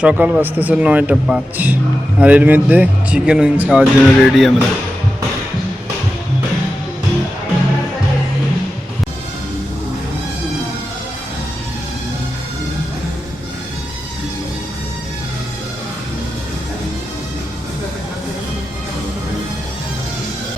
সকাল বাজতেছে নয়টা পাঁচ। আর এর মধ্যে চিকেন উইংস খাওয়ার জন্য রেডি আমরা।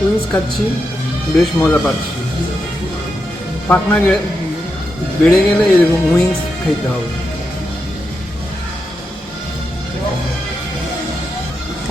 উইংস খাচ্ছি, বেশ মজা পাচ্ছি। পাকনা গে- বেড়ে গেলে এরকম উইংস খাইতে হবে।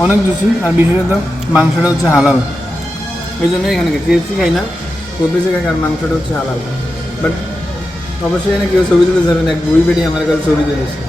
অনেক জুসি আর বিশেষত মাংসটা হচ্ছে হালাল। এই জন্য এখানে কেএফসি খাই না কপিসে খাই কারণ মাংসটা হচ্ছে হালাল। বাট অবশ্যই এখানে কেউ ছবি তুলে যাবেন এক বুড়ি বেটি আমার কাছে ছবি তুলেছে।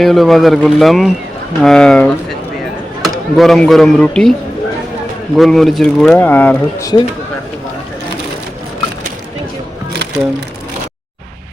এই হলো বাজার করলাম গরম গরম রুটি গোলমরিচের গুঁড়া আর হচ্ছে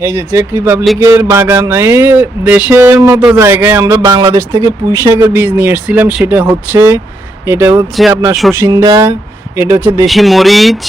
এই যে চেক রিপাবলিকের বাগানে দেশের মতো জায়গায় আমরা বাংলাদেশ থেকে পুঁই শাকের বীজ নিয়ে এসেছিলাম। সেটা হচ্ছে, এটা হচ্ছে আপনার শসিন্দা এটা হচ্ছে দেশি মরিচ,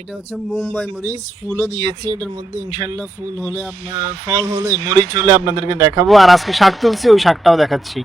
এটা হচ্ছে মুম্বাই মরিচ। ফুলও দিয়েছে এটার মধ্যে, ইনশাল্লাহ ফুল হলে আপনার, ফল হলে, মরিচ হলে আপনাদেরকে দেখাবো। আর আজকে শাক তুলছি, ওই শাকটাও দেখাচ্ছি।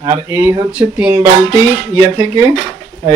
আর এই হচ্ছে তিন বালতি ইয়ে থেকে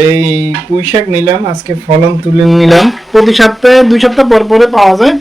এই পুঁই শাক নিলাম। আজকে ফলন তুলে নিলাম। প্রতি সপ্তাহে, দুই সপ্তাহ পর পরে পাওয়া যায়।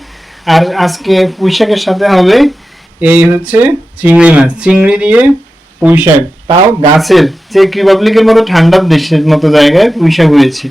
আর আজকে পুঁইশাকের সাথে হবে এই হচ্ছে চিংড়ি মাছ। চিংড়ি দিয়ে পুঁইশাক। তাও গাছের চেক রিপাবলিকের মতো ঠান্ডার দেশের মতো জায়গায় পুঁইশাক হয়েছে।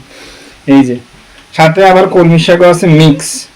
এই যে, সাথে আবার কলমি শাকও আছে মিক্স